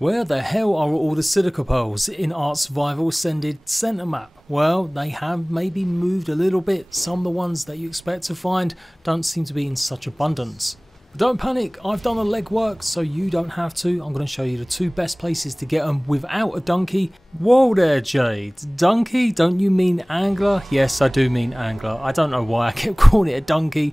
Where the hell are all the silica pearls in Ark Survival Ascended Center map? Well, they have maybe moved a little bit. Some of the ones that you expect to find don't seem to be in such abundance. But don't panic, I've done the legwork so you don't have to. I'm going to show you the two best places to get them without a donkey. Whoa there Jade, donkey? Don't you mean angler? Yes, I do mean angler. I don't know why I kept calling it a donkey.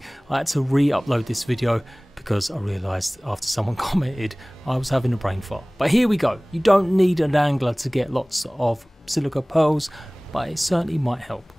I had to re-upload this video because I realised after someone commented I was having a brain fart. But here we go. You don't need an angler to get lots of silica pearls, but it certainly might help.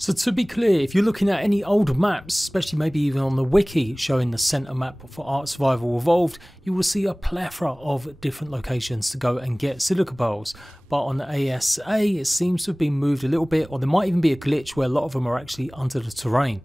So to be clear, if you're looking at any old maps, especially maybe even on the wiki showing the center map for Ark Survival Evolved, you will see a plethora of different locations to go and get silica pearls. But on the ASA, it seems to have been moved a little bit, or there might even be a glitch where a lot of them are actually under the terrain.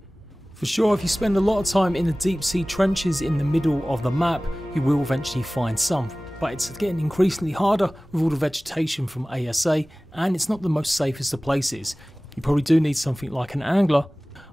For sure, if you spend a lot of time in the deep sea trenches in the middle of the map, you will eventually find some. But it's getting increasingly harder with all the vegetation from ASA, and it's not the most safest of places. You probably do need something like an angler,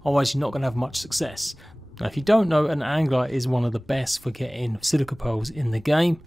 otherwise you're not going to have much success. Now if you don't know, an angler is one of the best for getting silica pearls in the game.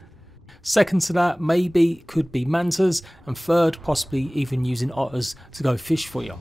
Second to that, maybe could be mantas, and third, possibly even using otters to go fish for you.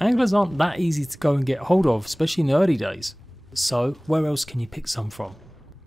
Anglers aren't that easy to go and get hold of, especially in the early days. So where else can you pick some from?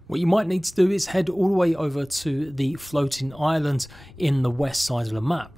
What you might need to do is head all the way over to the floating island in the west side of the map.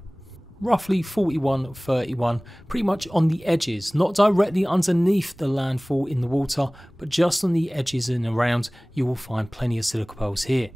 Roughly 41 31, pretty much on the edges, not directly underneath the landfall in the water, but just on the edges and around, you will find plenty of silica pearls here.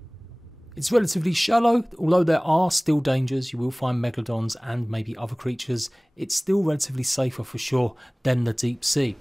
It's relatively shallow, although there are still dangers, you will find megalodons and maybe other creatures, it's still relatively safer for sure than the deep sea.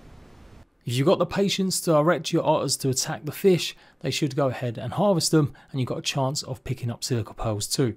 If you've got the patience to direct your otters to attack the fish, they should go ahead and harvest them and you've got a chance of picking up silica pearls too.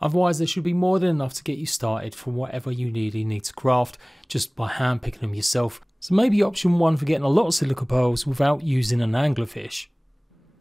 Otherwise there should be more than enough to get you started for whatever you really need to craft just by hand picking them yourself. So maybe option 1 for getting a lot of silica pearls without using an anglerfish.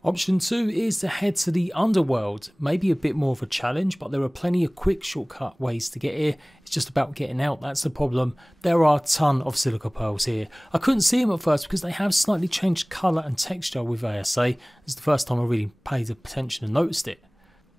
Option 2 is to head to the underworld, maybe a bit more of a challenge, but there are plenty of quick shortcut ways to get here. It's just about getting out, that's the problem. There are a ton of silica pearls here. I couldn't see them at first because they have slightly changed colour and texture with ASA. It's the first time I really paid attention and noticed it.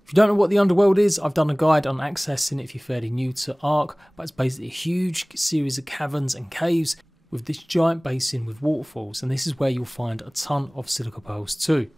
If you don't know what the underworld is, I've done a guide on accessing it if you're fairly new to Ark, but it's basically a huge series of caverns and caves with this giant basin with waterfalls, and this is where you'll find a ton of silica pearls too.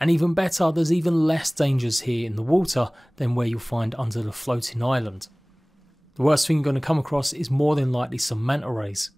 And even better, there's even less dangers here in the water than where you'll find under the floating island. The worst thing you're going to come across is more than likely some manta rays.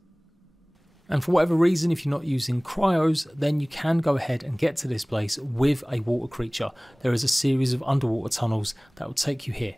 And for whatever reason, if you're not using cryos, then you can go ahead and get to this place with a water creature. There is a series of underwater tunnels that will take you here.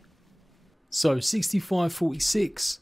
So 6546,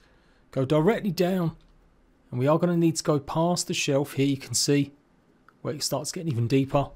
go directly down, and we are going to need to go past the shelf here, you can see where it starts getting even deeper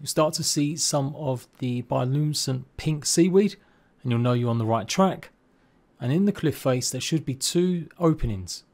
you start to see some of the bioluminescent pink seaweed and you'll know you're on the right track. And in the cliff face there should be two openings.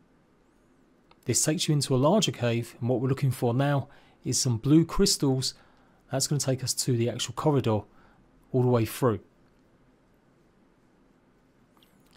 This takes you into a larger cave and what we're looking for now is some blue crystals. That's going to take us to the actual corridor all the way through.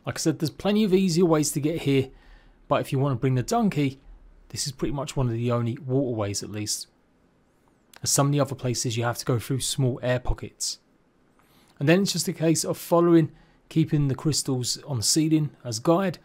Like I said, there's plenty of easier ways to get here, but if you want to bring the donkey, this is pretty much one of the only waterways at least as some of the other places you have to go through small air pockets. And then it's just a case of following, keeping the crystals on the ceiling as guide,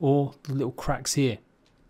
or the little cracks here.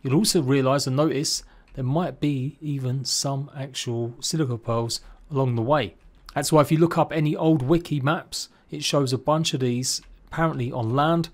You'll also realise and notice there might be even some actual silica pearls along the way. That's why if you look up any old wiki maps, it shows a bunch of these apparently on land.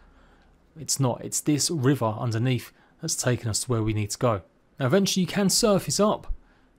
It's not, it's this river underneath that's taken us to where we need to go. Now eventually you can surface up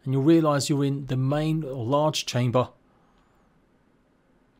and you'll realise you're in the main or large chamber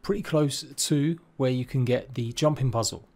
pretty close to where you can get the jumping puzzle.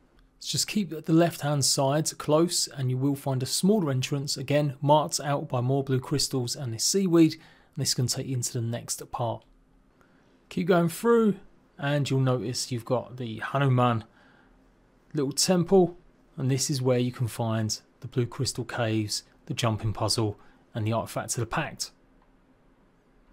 Just keep the left hand sides close and you will find a smaller entrance again marked out by more blue crystals and this seaweed and this can take you into the next part. Keep going through and you'll notice you've got the Hanuman little temple and this is where you can find the blue crystal caves, the jumping puzzle and the artifact of the pack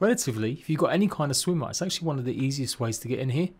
relatively, if you've got any kind of swimmer, it's actually one of the easiest ways to get in here,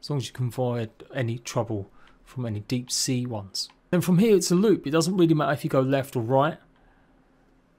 as long as you can avoid any trouble from any deep sea ones. Then from here it's a loop, it doesn't really matter if you go left or right,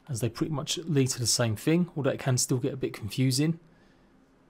as they pretty much lead to the same thing, although it can still get a bit confusing.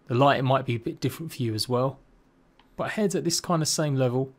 The lighting might be a bit different for you as well. But heads at this kind of same level.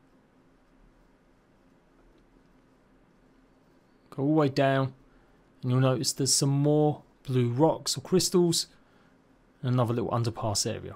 Go all the way down and you'll notice there's some more blue rocks or crystals and another little underpass area.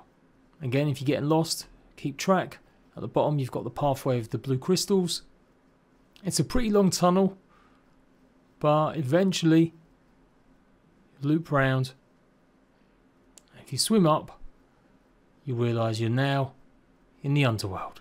Again, if you're getting lost, keep track. At the bottom, you've got the pathway of the blue crystals. It's a pretty long tunnel, but eventually, loop round. If you swim up, you realise you're now in the underworld.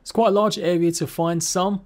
It's quite a large area to find some,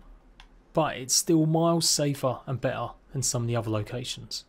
but it's still miles safer and better than some of the other locations.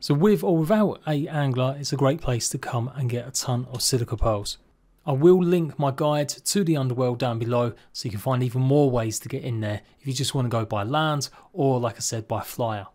So with or without a angler, it's a great place to come and get a ton of silica pearls. I will link my guide to the underworld down below so you can find even more ways to get in there if you just want to go by land or like I said by flyer.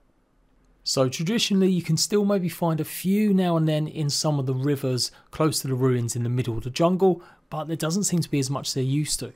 So traditionally you can still maybe find a few now and then in some of the rivers close to the ruins in the middle of the jungle but there doesn't seem to be as much as there used to.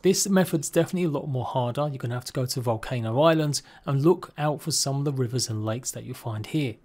This method's definitely a lot more harder, you're going to have to go to Volcano Island and look out for some of the rivers and lakes that you'll find here.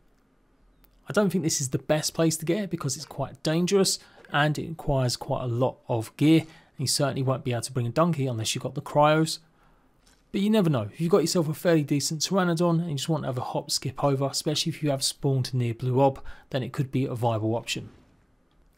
I don't think this is the best place to get it because it's quite dangerous and it requires quite a lot of gear. And you certainly won't be able to bring a donkey unless you've got the cryos. But you never know. If you've got yourself a fairly decent Pteranodon and you just want to have a hop skip over, especially if you have spawned near Blue Ob, then it could be a viable option.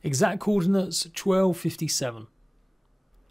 Exact coordinates 1257.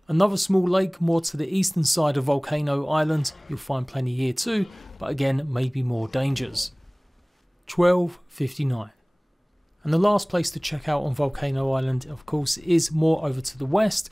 Another small lake more to the eastern side of Volcano Island, you'll find plenty here too, but again maybe more dangers. 1259. And the last place to check out on Volcano Island, of course, is more over to the west.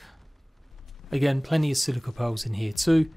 Again, plenty of silica pearls in here too.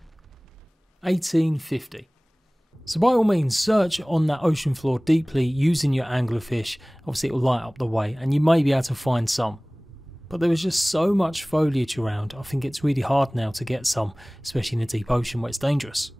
1850. So by all means, search on that ocean floor deeply using your anglerfish. Obviously, it will light up the way, and you may be able to find some. But there is just so much foliage around, I think it's really hard now to get some, especially in the deep ocean where it's dangerous.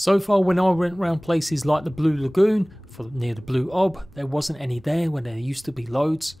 So far when I went around places like the Blue Lagoon, for near the Blue Ob, there wasn't any there when there used to be loads.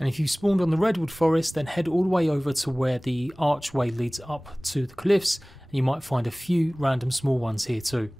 And if you spawned on the Redwood Forest, then head all the way over to where the archway leads up to the cliffs, and you might find a few random small ones here too.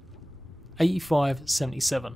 8577.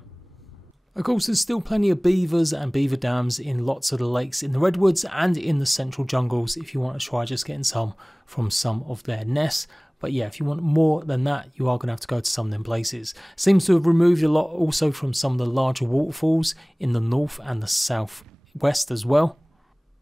Of course, there's still plenty of beavers and beaver dams in lots of the lakes in the redwoods and in the central jungles if you want to try just getting some from some of their nests. But yeah, if you want more than that, you are going to have to go to some of them places. Seems to have removed a lot also from some of the larger waterfalls in the north and the southwest as well.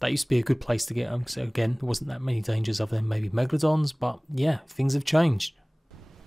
That used to be a good place to get them. So again, there wasn't that many dangers other than maybe megalodons. But yeah, things have changed.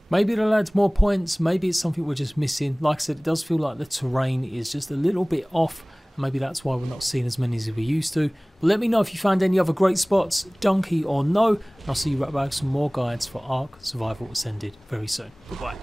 Maybe it'll add more points, maybe it's something we're just missing. Like I said, it does feel like the terrain is just a little bit off Maybe that's why we're not seeing as many as we used to. But let me know if you found any other great spots, donkey or no. And I'll see you right back with some more guides for Ark Survival Ascended very soon. Goodbye.